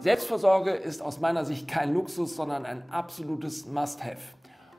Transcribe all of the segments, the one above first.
Selbstversorge ist aus meiner Sicht kein Luxus, sondern ein absolutes Must-Have.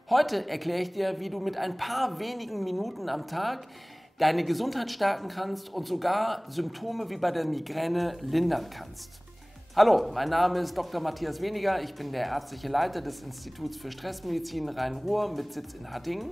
Heute erkläre ich dir, wie du mit ein paar wenigen Minuten am Tag deine Gesundheit stärken kannst und sogar Symptome wie bei der Migräne lindern kannst. Hallo, mein Name ist Dr. Matthias Weniger. Ich bin der ärztliche Leiter des Instituts für Stressmedizin Rhein-Ruhr mit Sitz in Hattingen.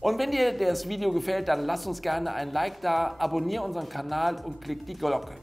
Und wenn dir das Video gefällt, dann lass uns gerne ein Like da, abonniere unseren Kanal und klick die Glocke.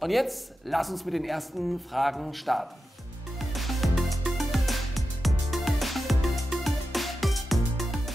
Und jetzt lass uns mit den ersten Fragen starten.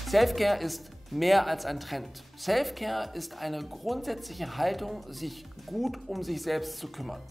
Selfcare ist mehr als ein Trend. Selfcare ist eine grundsätzliche Haltung, sich gut um sich selbst zu kümmern.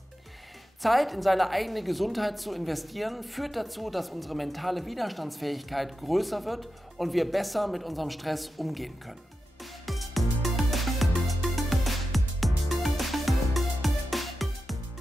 Zeit in seine eigene Gesundheit zu investieren, führt dazu, dass unsere mentale Widerstandsfähigkeit größer wird und wir besser mit unserem Stress umgehen können.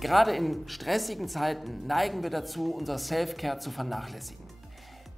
Gerade in stressigen Zeiten neigen wir dazu, unser Self-Care zu vernachlässigen.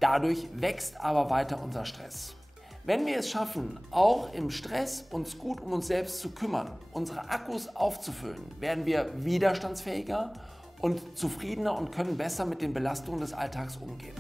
Dadurch wächst aber weiter unser Stress. Wenn wir es schaffen, auch im Stress uns gut um uns selbst zu kümmern, unsere Akkus aufzufüllen, werden wir widerstandsfähiger und zufriedener und können besser mit den Belastungen des Alltags umgehen.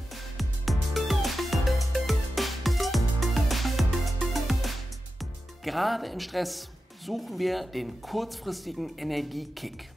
Gerade im Stress suchen wir den kurzfristigen Energiekick.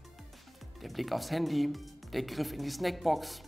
Der Blick aufs Handy, der Griff in die Snackbox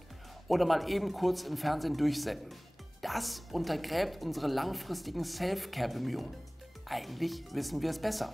oder mal eben kurz im Fernsehen durchsetzen. Das untergräbt unsere langfristigen Self-Care-Bemühungen. Eigentlich wissen wir es besser.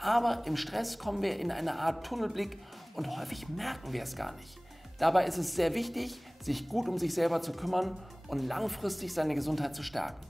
Aber im Stress kommen wir in eine Art Tunnelblick und häufig merken wir es gar nicht. Dabei ist es sehr wichtig, sich gut um sich selber zu kümmern und langfristig seine Gesundheit zu stärken.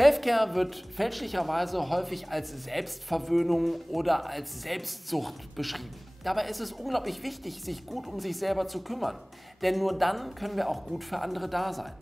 Selfcare wird fälschlicherweise häufig als Selbstverwöhnung oder als Selbstsucht beschrieben. Dabei ist es unglaublich wichtig, sich gut um sich selber zu kümmern, denn nur dann können wir auch gut für andere da sein.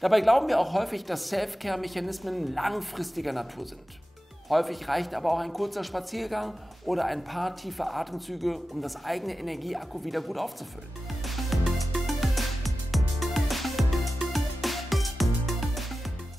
Dabei glauben wir auch häufig, dass Self-Care-Mechanismen langfristiger Natur sind. Häufig reicht aber auch ein kurzer Spaziergang oder ein paar tiefe Atemzüge, um das eigene Energieakku wieder gut aufzufüllen.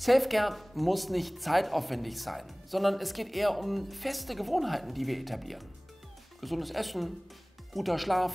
Selfcare muss nicht zeitaufwendig sein, sondern es geht eher um feste Gewohnheiten, die wir etablieren. Gesundes Essen, guter Schlaf,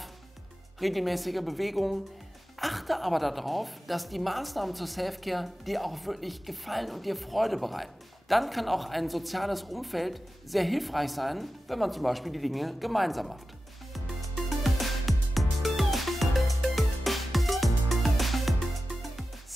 regelmäßige Bewegung, Achte aber darauf, dass die Maßnahmen zur Selfcare dir auch wirklich gefallen und dir Freude bereiten. Dann kann auch ein soziales Umfeld sehr hilfreich sein, wenn man zum Beispiel die Dinge gemeinsam macht.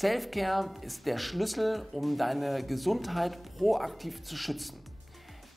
Selfcare ist der Schlüssel, um deine Gesundheit proaktiv zu schützen.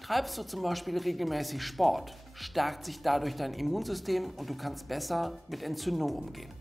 Treibst du zum Beispiel regelmäßig Sport, stärkt sich dadurch dein Immunsystem und du kannst besser mit Entzündungen umgehen.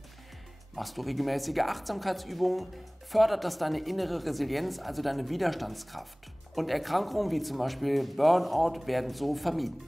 Machst du regelmäßige Achtsamkeitsübungen, fördert das deine innere Resilienz, also deine Widerstandskraft. Und Erkrankungen wie zum Beispiel Burnout werden so vermieden.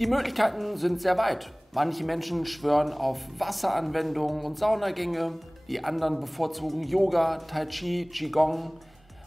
Die Möglichkeiten sind sehr weit. Manche Menschen schwören auf Wasseranwendungen und Saunagänge, die anderen bevorzugen Yoga, Tai Chi, Qigong,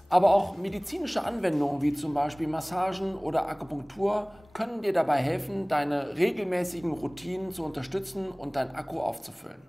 aber auch medizinische Anwendungen wie zum Beispiel Massagen oder Akupunktur können dir dabei helfen, deine regelmäßigen Routinen zu unterstützen und dein Akku aufzufüllen.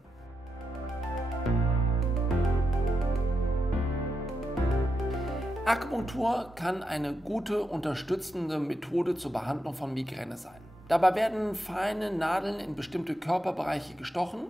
Akupunktur kann eine gute unterstützende Methode zur Behandlung von Migräne sein. Dabei werden feine Nadeln in bestimmte Körperbereiche gestochen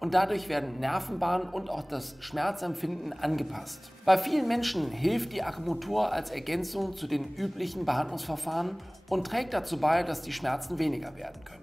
und dadurch werden Nervenbahnen und auch das Schmerzempfinden angepasst. Bei vielen Menschen hilft die Akupunktur als Ergänzung zu den üblichen Behandlungsverfahren und trägt dazu bei, dass die Schmerzen weniger werden können.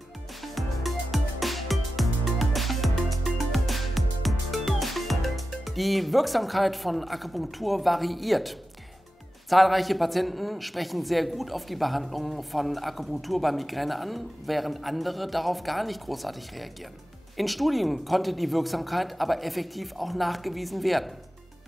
Die Wirksamkeit von Akupunktur variiert. Zahlreiche Patienten sprechen sehr gut auf die Behandlung von Akupunktur bei Migräne an, während andere darauf gar nicht großartig reagieren. In Studien konnte die Wirksamkeit aber effektiv auch nachgewiesen werden.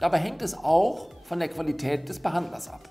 Dabei hängt es auch von der Qualität des Behandlers ab.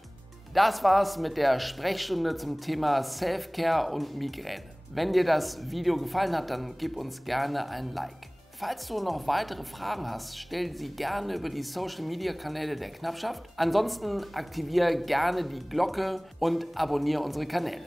Das war's mit der Sprechstunde zum Thema Self-Care und Migräne. Wenn dir das Video gefallen hat, dann gib uns gerne ein Like. Falls du noch weitere Fragen hast, stell sie gerne über die Social Media Kanäle der Knappschaft. Ansonsten aktiviere gerne die Glocke und abonniere unsere Kanäle.